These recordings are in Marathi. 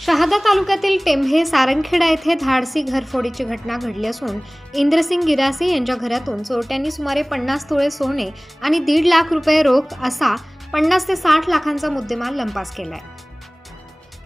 शहादा तालुक्यातील टेंभे सारंगखेडा येथे धाडसी घरफोडीची घटना घडली असून इंद्रसिंग गिरासे यांच्या घरातून चोरट्यांनी सुमारे पन्नास तोळे सोने आणि दीड लाख रुपये रोख असा पन्नास ते साठ लाखांचा मुद्देमाल लंपास केलाय.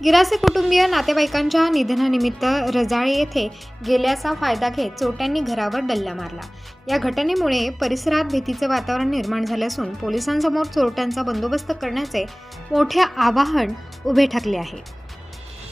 गिरासे कुटुंबीय नातेवाईकांच्या निधनानिमित्त रजाळे येथे गेल्याचा फायदा घेत चोरट्यांनी घरावर डल्ला मारला. या घटनेमुळे परिसरात भीतीचे वातावरण निर्माण झाले असून पोलिसांसमोर चोरट्यांचा बंदोबस्त करण्याचे मोठे आवाहन उभे ठाकले आहे.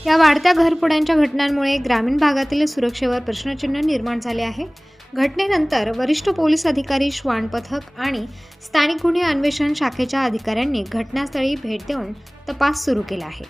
या वाढत्या घरफोड्यांच्या घटनांमुळे ग्रामीण भागातील सुरक्षेवर प्रश्नचिन्ह निर्माण झाले आहे. घटनेनंतर वरिष्ठ पोलीस अधिकारी श्वान पथक आणि स्थानिक गुन्हे अन्वेषण शाखेच्या अधिकाऱ्यांनी घटनास्थळी भेट देऊन तपास सुरू केला आहे.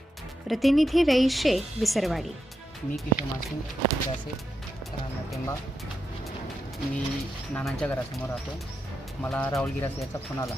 प्रतिनिधी रईस शेख विसरवाडी. मी किशोर मासिंग मी नानांच्या घरासमोर राहतो. मला राहुल गिरास याचा फोन आला.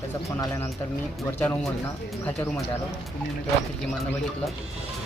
त्याचा फोन आल्यानंतर मी वरच्या रूममधनं खालच्या रूममध्ये आलो. तेव्हा खिडकीमधनं बघितलं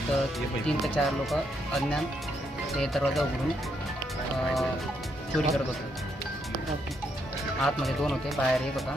तर तीन ते चार लोक अज्ञान ते दरवाजा उघडून चोरी करत होते. आतमध्ये दोन होते बाहेर एक होता.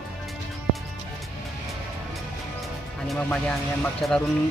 आणि मग माझ्या आम्ही मागच्या दारून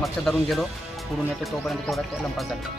मागच्या दारून गेलो. पुढून येतो तोपर्यंत तेवढा ते लंपास झाला.